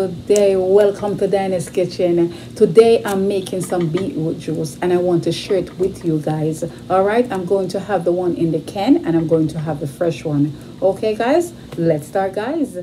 good day. Welcome to Dyana's kitchen. Today i'm making some beetroot juice and i want to share it with you guys. All right i'm going to have the one in the can and i'm going to have the fresh one. Okay guys let's start guys.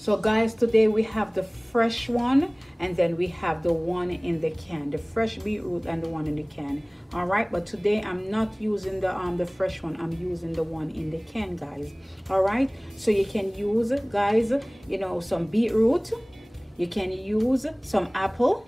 So guys today we have the fresh one and then we have the one in the can the fresh beetroot and the one in the can. All right but today i'm not using the um the fresh one. I'm using the one in the can guys. All right so you can use guys you know some beetroot. You can use some apple.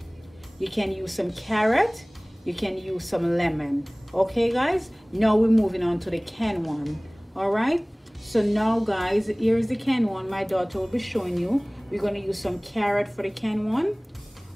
You can use some carrot. You can use some lemon. Okay guys? Now we're moving on to the can one. All right so now guys here's the can one my daughter will be showing you. We're going to use some carrot for the can one.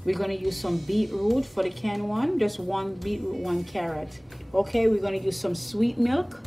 We're going to use some beetroot for the can one. Just one beetroot one carrot. Okay we're going to use some sweet milk.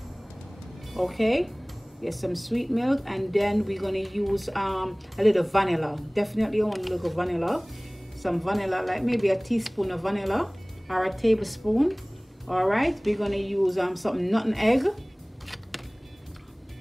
Okay get some sweet milk and then we're going to use um, a little vanilla. Definitely i want a little vanilla. Some vanilla like maybe a teaspoon of vanilla or a tablespoon. All right we're going to use um, some nutmeg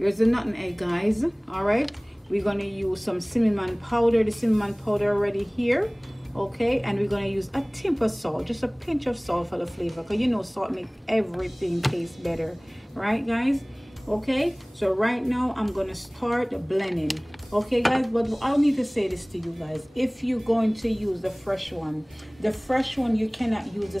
Here's the nutmeg, guys. All right. We're going to use some cinnamon powder. The cinnamon powder already here. Okay. And we're going to use a tip of salt. Just a pinch of salt for the flavor. Because you know salt makes everything taste better. Right, guys? Okay. So right now, I'm going to start blending. Okay, guys. But I'll need to say this to you guys. If you're going to use the fresh one, the fresh one, you cannot use the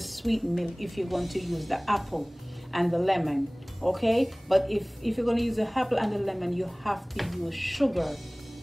sweet milk if you're going to use the apple and the lemon okay? But if if you're going to use the apple and the lemon you have to use sugar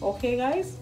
okay guys?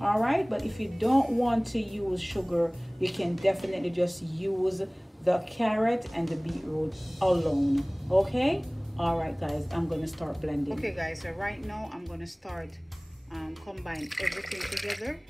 All right? But if you don't want to use sugar you can definitely just use the carrot and the beetroot alone okay? All right guys i'm to start blending. Okay guys so right now i'm to start um, combine everything together.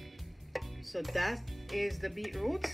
So that is the beetroot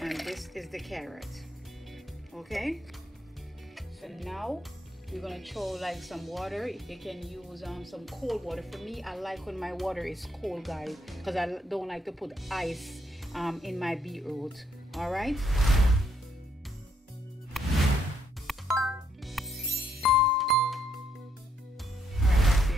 and this is the carrot. Okay? So now we're gonna throw like some water. You can use um, some cold water. For me I like when my water is cold guys because I don't like to put ice um, in my beetroot. All right?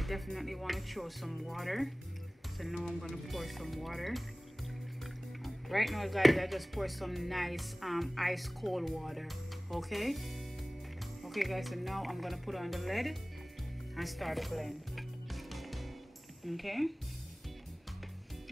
Definitely want to throw some water. So now I'm gonna pour some water right now guys I just pour some nice um, ice cold water okay? Okay guys so now I'm gonna put on the lid and start to blend. Okay?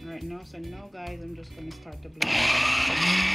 Right now so now guys I'm just gonna start to blend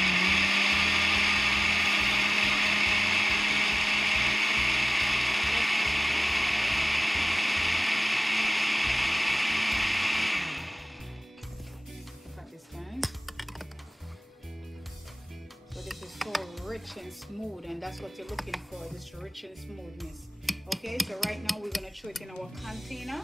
rich and smooth and that's what you're looking for this rich and smoothness. Okay so right now we're gonna throw it in our container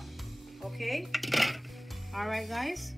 okay? All right guys?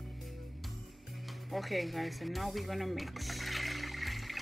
Okay guys and now we're gonna mix.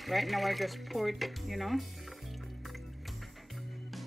Right now I just poured you know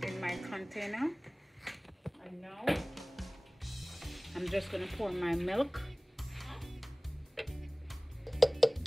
in my container. And now I'm just gonna pour my milk.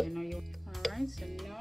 You know you all right so now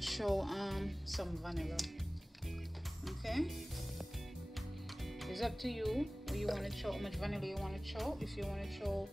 gonna um some vanilla. Okay? It's up to you. You want to show how much vanilla you want to show. If you want to show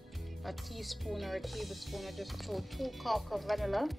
a teaspoon or a tablespoon I just throw two cups of vanilla.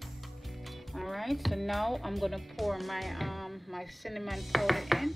All right so now i'm gonna pour my um my cinnamon powder in.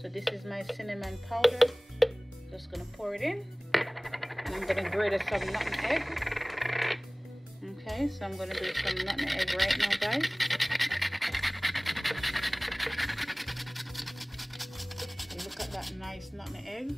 So this is my cinnamon powder. Just gonna pour it in. And i'm gonna grate some nutmeg Okay, so I'm to do some nutmeg right now, guys. That nice nutmeg.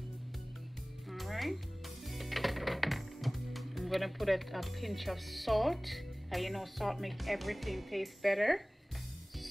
Alright. I'm going to put a, a pinch of salt. You know, salt makes everything taste better.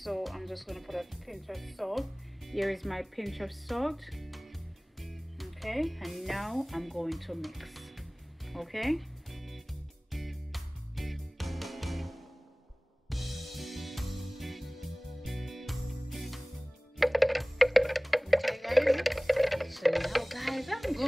So I'm just to put a pinch of salt. Here is my pinch of salt. Okay, and now I'm going to mix. Okay.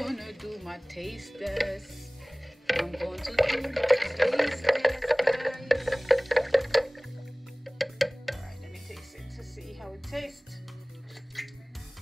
Gonna do my taste test. I'm going to do my taste test, guys. Alright, let me taste it to see how it tastes.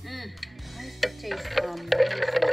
Mm. Guys, it tastes amazing.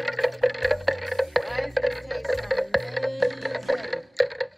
Guys, it tastes amazing.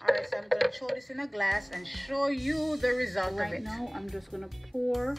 Alright, so I'm gonna throw this in a glass and show you the result right of it. Right now, I'm just gonna pour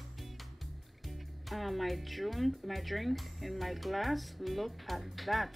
uh, my drink, my drink in my glass. Look at that,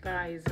guys.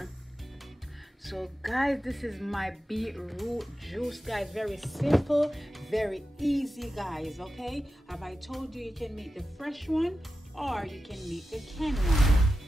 So guys this is my beetroot juice guys. Very simple very easy guys okay? Have i told you you can make the fresh one or you can make the canned one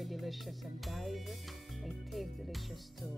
very delicious and guys it tastes delicious too.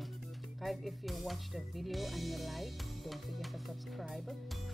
Guys if you watch the video and you like don't forget to subscribe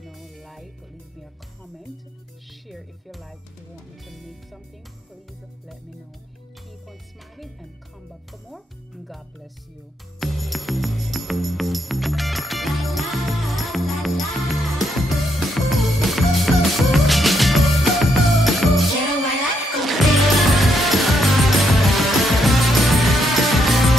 you know like leave me a comment share if you like if you want me to make something please let me know. Keep on smiling and come back for more god bless you